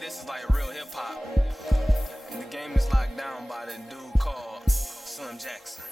This is like real hip hop. And the game is locked down by the dude called Slim Jackson.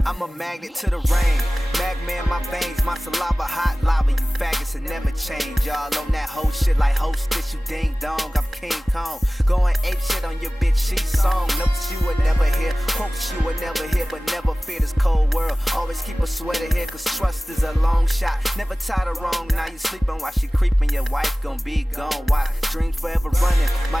I'm a magnet to the rain. Magma in my veins, my saliva hot lava. You faggots and never change. Y'all on that whole shit like hostess, you ding dong. I'm King Kong. Going shit on your bitch, she song. Notes you would never hear, quotes you would never hear, but never fear this cold world. Always keep a sweater here, cause trust is a long shot. Never tie the wrong, now you sleeping while she creeping. Your wife gon' be gone. Why? Dreams forever running. My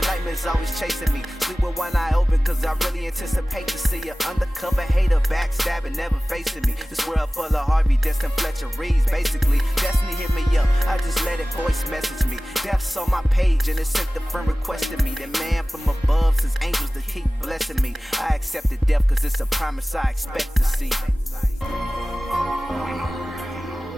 nightmares always chasing me. Sleep with one eye open, cause I really anticipate to see a undercover hater backstabbing, never facing me. This world full of Harvey, Destin, Fletcher, Reeves. Basically, destiny hit me up. I just let it voice message me. Death's on my page, and it sent the friend requesting me. The man from above says angels to keep blessing me. I accepted death, cause it's a promise I expect to see.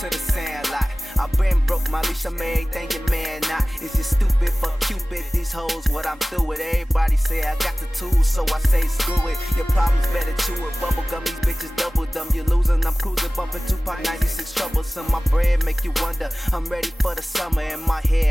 To the sandlot. I been broke my leash, I'm everything man not. Is you stupid for Cupid? These hoes, what I'm through with. Everybody say I got the tools, so I say screw it. Your problems better chew it. Bubble gum, these bitches double them. You losing, I'm cruising, bumping Tupac 96 troublesome. My bread make you wonder. I'm ready for the summer. In my head,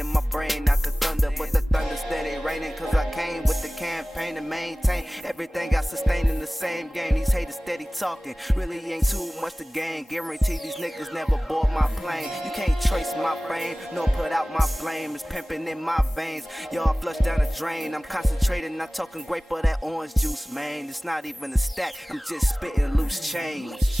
campaign to maintain everything I sustain in the same game. These haters steady talking, really ain't too much to gain. Guarantee these niggas never board my plane. You can't trace my frame, nor put out my flame. It's pimping in my veins. Y'all flush down the drain. I'm concentrating, not talking grape for that orange juice, man. It's not even a stack, I'm just spitting loose change.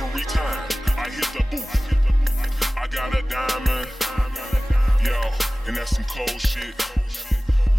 Every time I hit the booth, I got a diamond. Yo, and that's some cold shit.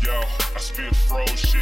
Yo, I spit froze shit.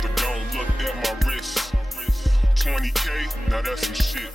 But don't look at my wrist. 20k, now that's some shit.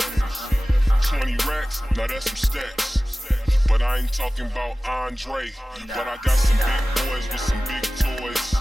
20 racks, now that's some stacks. But I ain't talking about Andre. But I got some big boys with some big toys.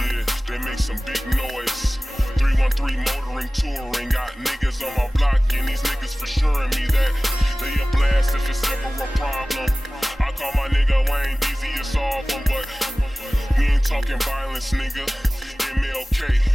Yeah, they make some big noise. 313 motoring, touring. Got niggas on my block, and these niggas for sure me that they a blast if it's ever a problem. I call my nigga Wayne Easy talking violence, nigga. MLK.